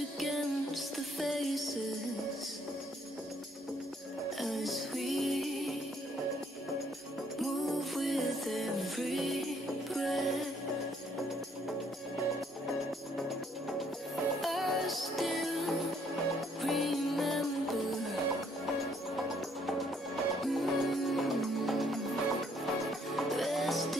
against the faces.